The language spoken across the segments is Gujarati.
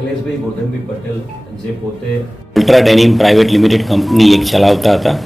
શૈલેષભાઈ ગોરધનભાઈ પટેલ જે પોતે Ultra Denim private limited company એક ચલાવતા હતા.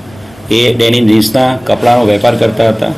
એ ડેનિમ જીન્સના કપડાનો વેપાર કરતા હતા.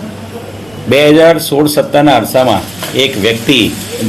બે હજાર સોળ સત્તરના અરસામાં એક વ્યક્તિ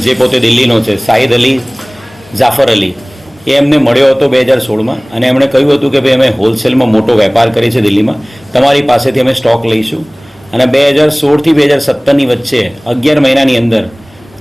જે પોતે દિલ્હીનો છે, સાહિદ અલી જાફર અલી, એ એમને મળ્યો હતો બે હજાર સોળમાં અને એમણે કહ્યું હતું કે ભાઈ, અમે હોલસેલમાં મોટો વેપાર કરીએ છીએ દિલ્હીમાં. તમારી પાસેથી અમે સ્ટોક લઈશું. અને બે હજાર સોળથી બે હજાર સત્તરની વચ્ચે અગિયાર મહિનાની અંદર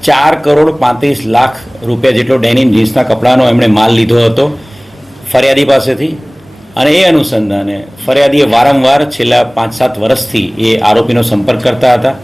ચાર કરોડ પાંત્રીસ લાખ રૂપિયા જેટલો ડેનિમ જીન્સના કપડાનો એમણે માલ લીધો હતો ફરિયાદી પાસેથી. અને એ અનુસંધાને ફરિયાદીએ વારંવાર છેલ્લા પાંચ સાત વર્ષથી એ આરોપીનો સંપર્ક કરતા હતા.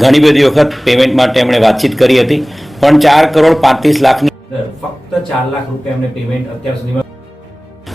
ઘણી બધી વખત પેમેન્ટ માટે એમણે વાતચીત કરી હતી, પણ ચાર કરોડ પાંત્રીસ લાખની ફક્ત ચાર લાખ રૂપિયા એમને પેમેન્ટ અત્યાર સુધીમાં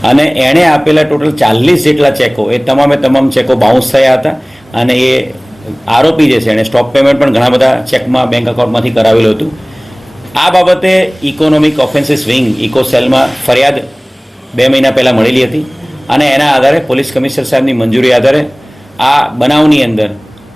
અને એણે આપેલા ટોટલ ચાલીસ જેટલા ચેકો, એ તમામે તમામ ચેકો બાઉન્સ થયા હતા. અને એ આરોપી જે છે એણે સ્ટોપ પેમેન્ટ પણ ઘણા બધા ચેકમાં બેંક એકાઉન્ટમાંથી કરાવેલું હતું. આ બાબતે ઇકોનોમિક ઓફેન્સીસ વિંગ ઇકો સેલમાં ફરિયાદ બે મહિના પહેલાં મળેલી હતી અને એના આધારે પોલીસ કમિશનર સાહેબની મંજૂરી આધારે આ બનાવની અંદર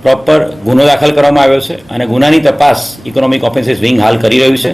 પ્રોપર ગુનો દાખલ કરવામાં આવ્યો છે અને ગુનાની તપાસ ઇકોનોમિક ઓફેન્સીસ વિંગ હાલ કરી રહ્યું છે.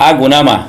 આ ગુનામાં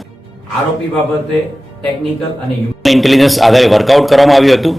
આરોપી બાબતે ટેકનિકલ અને હ્યુમન ઇન્ટેલિજન્સ આધારે વર્કઆઉટ કરવામાં આવ્યું હતું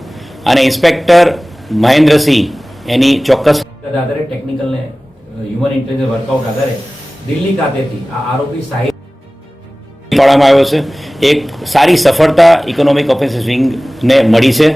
અને ઇન્સ્પેક્ટર મહેન્દ્રસિંહ એની ચોક્કસ આધારે ટેકનિકલ ને હ્યુમન ઇન્ટેલિજન્સ વર્કઆઉટ આધારે દિલ્હી ખાતેથી આ આરોપી સાહેબ પાડવામાં આવ્યો છે. એક સારી સફળતા ઇકોનોમિક ઓફેન્સીસ વિંગને મળી છે.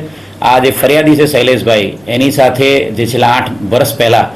આ જે ફરિયાદી છે શૈલેષભાઈ, એની સાથે જે છેલ્લા આઠ વર્ષ પહેલાં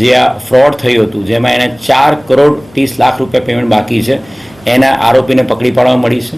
જે આ ફ્રોડ થયું હતું, જેમાં એને ચાર કરોડ ત્રીસ લાખ રૂપિયા પેમેન્ટ બાકી છે, એના આરોપીને પકડી પાડવામાં મળી છે.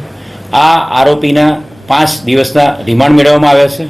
આ આરોપીના પાંચ દિવસના રિમાન્ડ મેળવવામાં આવ્યા છે.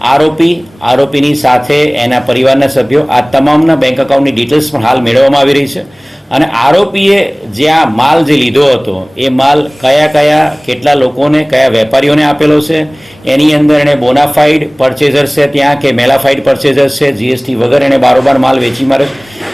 આરોપી, આરોપીની સાથે એના પરિવારના સભ્યો, આ તમામના બેંક એકાઉન્ટની ડિટેલ્સ પણ હાલ મેળવવામાં આવી રહી છે. અને આરોપીએ જે આ માલ જે લીધો હતો, એ માલ કયા કયા, કેટલા લોકોને, કયા વેપારીઓને આપેલો છે, એની અંદર એણે બોનાફાઇડ પરચેઝર છે ત્યાં કે મેલાફાઇડ પરચેઝર છે જીએસટી વગર એણે બારોબાર માલ વેચી મારે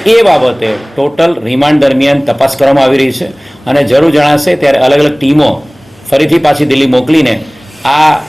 એ બાબતે ટોટલ રિમાન્ડ દરમિયાન તપાસ કરવામાં આવી રહી છે. અને જરૂર જણાશે ત્યારે અલગ અલગ ટીમો ફરીથી પાછી દિલ્હી મોકલીને આ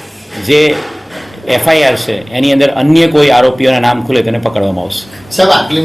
જે એફઆઈઆર છે. એની અંદર અન્ય કોઈ આરોપીઓના નામ ખુલે તેને પકડવામાં આવશે. સાહેબ આટલી